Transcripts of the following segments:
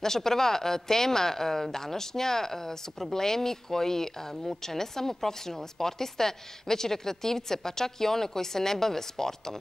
Naša prva e, tema e, današnja e, su problemi koji muče ne samo profesionalne sportiste, već i rekreativce, pa čak i one koji se ne bave sportom.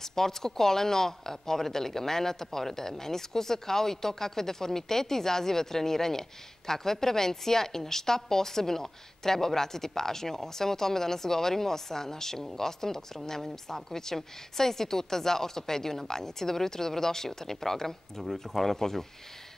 Sportsko koleno, povrede ligamenata, povrede meniskuza, kao i to kakve deformitete izaziva treniranje, kakva je prevencija i na šta posebno treba obratiti pažnju. O svemu tome danas govorimo sa našim gostom, doktorom Nemanjem Slavkovićem, sa Instituta za ortopediju na Banjici. Dobro jutro, dobrodošli u jutarnji program. Dobro jutro, hvala na pozivu.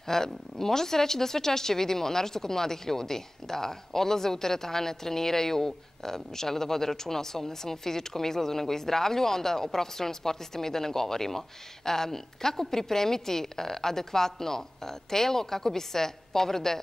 E, može se reći da sve češće vidimo, naravno kod mladih ljudi, da odlaze u teretane, treniraju, e, žele da vode računa o svom ne samo fizičkom izgledu, nego i zdravlju, a onda o profesionalnim sportistima i da ne govorimo. E, kako pripremiti adekvatno telo kako bi se povrede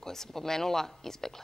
koje sam pomenula izbegle?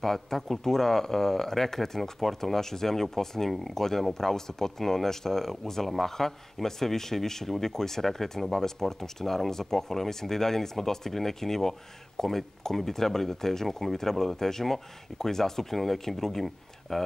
Pa ta kultura uh, rekreativnog sporta u našoj zemlji u poslednjim godinama u pravu ste potpuno nešto uzela maha. Ima sve više i više ljudi koji se rekreativno bave sportom, što je naravno za pohvalu. Ja mislim da i dalje nismo dostigli neki nivo kome, kome bi trebali da težimo, kome bi trebalo da težimo i koji je zastupljen u nekim drugim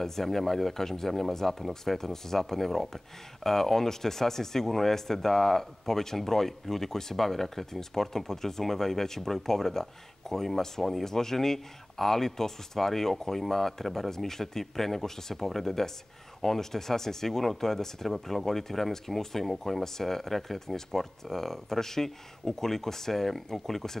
zemljama, ajde da kažem zemljama zapadnog sveta, odnosno zapadne Evrope. Uh, ono što je sasvim sigurno jeste da povećan broj ljudi koji se bave rekreativnim sportom podrazumeva i veći broj povreda kojima su oni izloženi, ali to su stvari o kojima treba razmišljati pre nego što se povrede dese. Ono što je sasvim sigurno to je da se treba prilagoditi vremenskim uslovima u kojima se rekreativni sport uh, vrši. Ukoliko se, ukoliko se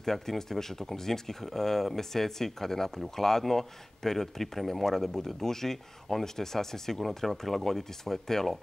te aktivnosti vrše tokom zimskih uh, meseci, kada je napolju hladno, period pripreme mora da bude duži. Ono što je sasvim sigurno treba prilagoditi svoje telo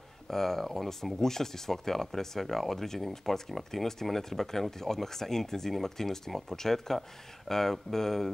odnosno mogućnosti svog tela, pre svega određenim sportskim aktivnostima. Ne treba krenuti odmah sa intenzivnim aktivnostima od početka. Eh,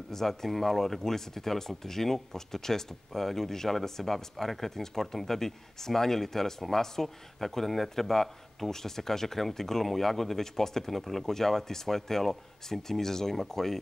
zatim malo regulisati telesnu težinu, pošto često eh, ljudi žele da se bave rekreativnim sportom da bi smanjili telesnu masu, tako da ne treba tu što se kaže krenuti grlom u jagode, već postepeno prilagođavati svoje telo svim tim izazovima koji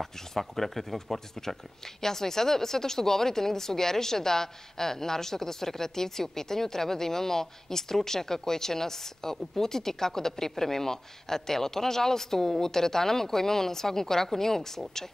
praktično svakog rekreativnog sportistu čekaju. Jasno. I sada sve to što govorite negde sugeriše da, e, naravno kada su rekreativci u pitanju, treba da imamo i stručnjaka koji će nas e, uputiti kako da pripremimo e, telo. To, nažalost, u teretanama koje imamo na svakom koraku nije uvijek slučaj.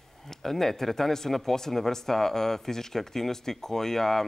Ne, teretane su jedna posebna vrsta fizičke aktivnosti koja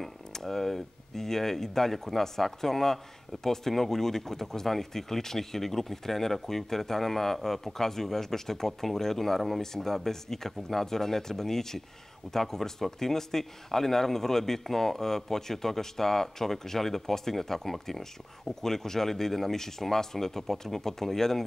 je i dalje kod nas aktualna. Postoji mnogo ljudi, takozvanih tih ličnih ili grupnih trenera koji u teretanama e, pokazuju vežbe, što je potpuno u redu. Naravno, mislim da bez ikakvog nadzora ne treba ni ići u takvu vrstu aktivnosti, ali naravno vrlo je bitno e, poći od toga šta čovek želi da postigne takvom aktivnošću. Ukoliko želi da ide na mišićnu masu, onda je to potrebno potpuno jedan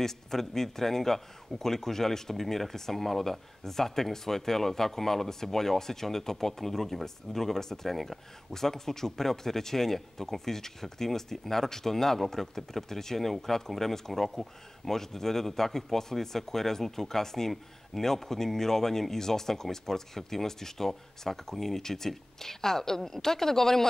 vid treninga. Ukoliko želi, što bi mi rekli, samo malo da zategne svoje telo tako malo da se bolje osjeća, onda je to potpuno drugi vrst, druga vrsta treninga. U svakom slučaju, preopterećenje tokom fizičkih aktivnosti, naročito naglo preopterećenje u kratkom vremenskom roku, može da dovede do takvih posledica koje rezultuju kasnijim neophodnim mirovanjem i izostankom iz sportskih aktivnosti, što svakako nije ničiji cilj. A, to je kada govorimo o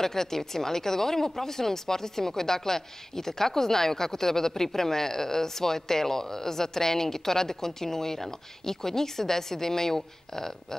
rekreativcima, ali kada govorimo o profesionalnim sportistima koji, dakle, i kako znaju kako treba da pripreme e, svoje telo e, za trening i to rade kontinuirano. I kod njih se desi da imaju e,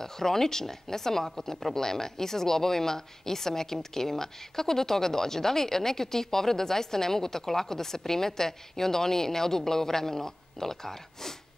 hronične, ne samo akutne probleme, i sa zglobovima i sa mekim tkivima. Kako do toga dođe? Da li neki od tih povreda zaista ne mogu tako lako da se primete i onda oni ne odu blagovremeno do lekara?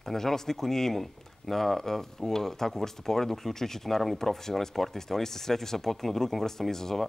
Pa, nažalost, niko nije imun na u, takvu vrstu povreda, uključujući tu naravno i profesionalne sportiste. Oni se sreću sa potpuno drugom vrstom izazova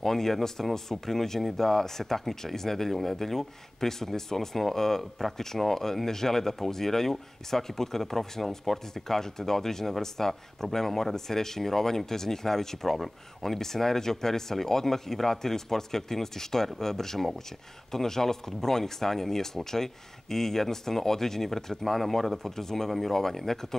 oni jednostavno su prinuđeni da se takmiče iz nedelje u nedelju. Prisutni su, odnosno e, praktično e, ne žele da pauziraju i svaki put kada profesionalnom sportisti kažete da određena vrsta problema mora da se reši mirovanjem, to je za njih najveći problem. Oni bi se najrađe operisali odmah i vratili u sportske aktivnosti što je e, brže moguće. To, nažalost, kod brojnih stanja nije slučaj i jednostavno određeni vrt tretmana mora da podrazumeva mirovanje. Nekad to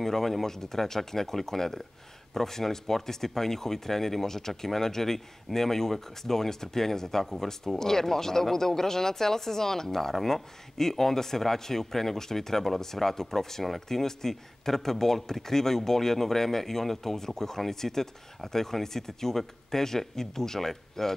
mirovanje može da traje čak i nekoliko nedelja profesionalni sportisti, pa i njihovi treneri, možda čak i menadžeri, nemaju uvek dovoljno strpljenja za takvu vrstu Jer može da bude ugrožena cela sezona. Naravno. I onda se vraćaju pre nego što bi trebalo da se vrate u profesionalne aktivnosti, trpe bol, prikrivaju bol jedno vreme i onda to uzrokuje hronicitet, a taj hronicitet je uvek teže i duže, le,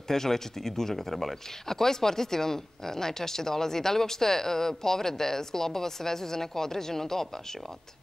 teže lečiti i duže ga treba lečiti. A koji sportisti vam e, najčešće dolazi? Da li uopšte e, povrede zglobova se vezuju za neko određeno doba života?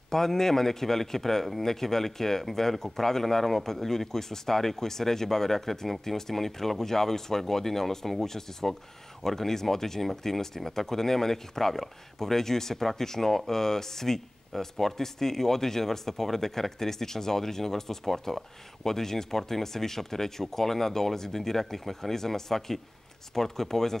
Pa nema neke velike, pre, neke velike, velikog pravila. Naravno, pa ljudi koji su stari, koji se ređe bave rekreativnim aktivnostima, oni prilagođavaju svoje godine, odnosno mogućnosti svog organizma određenim aktivnostima. Tako da nema nekih pravila. Povređuju se praktično uh, svi e, sportisti i određena vrsta povrede karakteristična za određenu vrstu sportova. U određenim sportovima se više opterećuju kolena, dolazi do indirektnih mehanizama. Svaki sport koji je povezan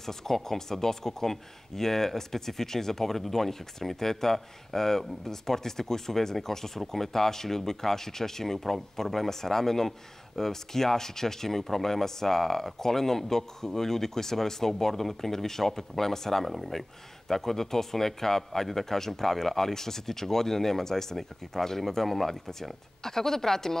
sa skokom, sa doskokom, je specifičniji za povredu donjih ekstremiteta. E, sportiste koji su vezani kao što su rukometaši ili odbojkaši češće imaju problema sa ramenom. E, skijaši češće imaju problema sa kolenom, dok ljudi koji se bave snowboardom, na primjer, više opet problema sa ramenom imaju. Tako da to su neka, ajde da kažem, pravila. Ali što se tiče godina, nema zaista nikakvih pravila. Ima veoma mladih pacijenata. A kako da pratimo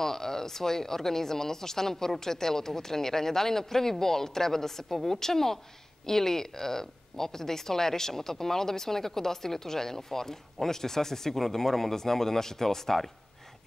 e, svoj organizam, odnosno šta nam poručuje telo togu treniranja? Da li na prvi bol treba da se povučemo ili e, opet da istolerišemo to pomalo da bismo nekako dostigli tu željenu formu? Ono što je sasvim sigurno da moramo da znamo da naše telo stari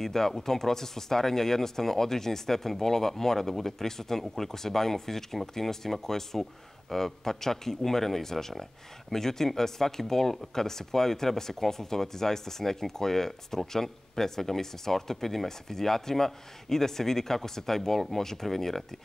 i da u tom procesu staranja jednostavno određeni stepen bolova mora da bude prisutan ukoliko se bavimo fizičkim aktivnostima koje su e, pa čak i umereno izražene. Međutim, e, svaki bol kada se pojavi treba se konsultovati zaista sa nekim ko je stručan, pre svega mislim sa ortopedima i sa fizijatrima, i da se vidi kako se taj bol može prevenirati,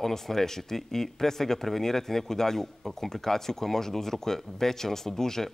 odnosno rešiti. I pre svega prevenirati neku dalju komplikaciju koja može da uzrokuje veće, odnosno duže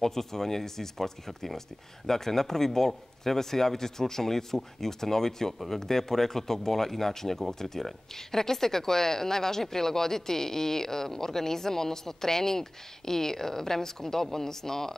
odsustovanje iz sportskih aktivnosti. Dakle, na prvi bol treba se javiti stručnom licu i ustanoviti gde je poreklo tog bola i način njegovog tretiranja. Rekli ste kako je najvažnije prilagoditi i organizam, odnosno trening i vremenskom dobu, odnosno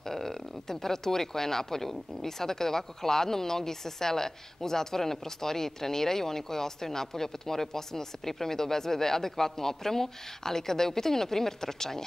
temperaturi koja je na polju. I sada kada je ovako hladno, mnogi se sele u zatvorene prostorije i treniraju. Oni koji ostaju napolje opet moraju posebno da se pripremi da obezbede adekvatnu opremu. Ali kada je u pitanju, na primjer, trčanje,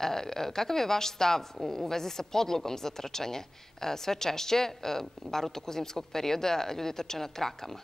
e, e, Kakav je vaš stav u vezi sa podlogom za trčanje? E, sve češće, bar u toku zimskog perioda, ljudi trče na trakama.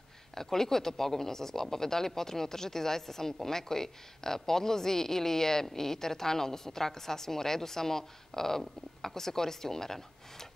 Koliko je to pogubno za zglobove? Da li je potrebno trčati zaista samo po mekoj podlozi ili je i teretana, odnosno traka, sasvim u redu, samo ako se koristi umereno?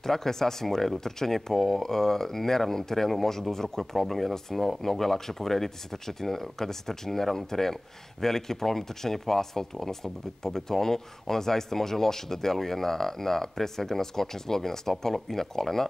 Traka je sasvim u redu. Trčanje po neravnom terenu može da uzrokuje problem. Jednostavno, mnogo je lakše povrediti se trčati na, kada se trči na neravnom terenu. Veliki je problem trčanje po asfaltu, odnosno po betonu. Ona zaista može loše da deluje na, na pre svega na skočni zglob i na stopalo i na kolena.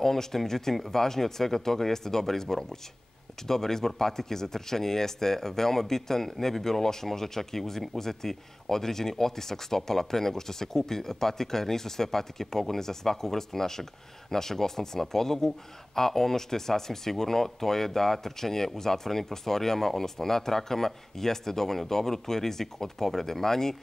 Ono što je, međutim, važnije od svega toga jeste dobar izbor obuće. Znači, dobar izbor patike za trčanje jeste veoma bitan. Ne bi bilo loše možda čak i uzeti određeni otisak stopala pre nego što se kupi patika, jer nisu sve patike pogodne za svaku vrstu našeg, našeg osnovca na podlogu. A ono što je sasvim sigurno, to je da trčanje u zatvorenim prostorijama, odnosno na trakama, jeste dovoljno dobro. Tu je rizik od povrede manji.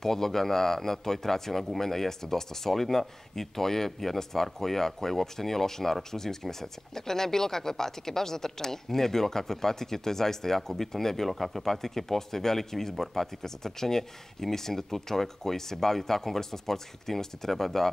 Podloga na, na toj traci, ona gumena, jeste dosta solidna i to je jedna stvar koja, koja uopšte nije loša, naročito u zimskim mesecima. Dakle, ne bilo kakve patike, baš za trčanje? Ne bilo kakve patike, to je zaista jako bitno. Ne bilo kakve patike, postoji veliki izbor patika za trčanje i mislim da tu čovek koji se bavi takvom vrstom sportskih aktivnosti treba da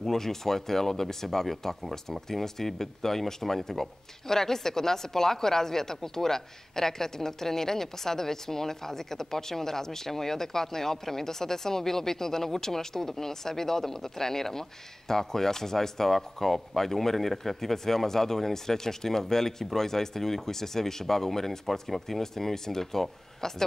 uloži u svoje telo da bi se bavio takvom vrstom aktivnosti i da ima što manje tegoba. Rekli ste, kod nas se polako razvija ta kultura rekreativnog treniranja, pa sada već smo u one fazi kada počnemo da razmišljamo i o adekvatnoj opremi. Do sada je samo bilo bitno da navučemo nešto udobno na sebi i da odemo da treniramo. Tako, ja sam zaista ovako kao, ajde, umereni rekreativac, veoma zadovoljan i srećan što ima veliki broj zaista ljudi koji se sve više bave umerenim sportskim aktivnostima. Mislim da je to Pa ste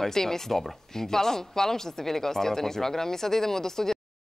optimist. Dobro. Hvala vam, hvala vam što ste bili gosti od programa. Mi sad idemo do studija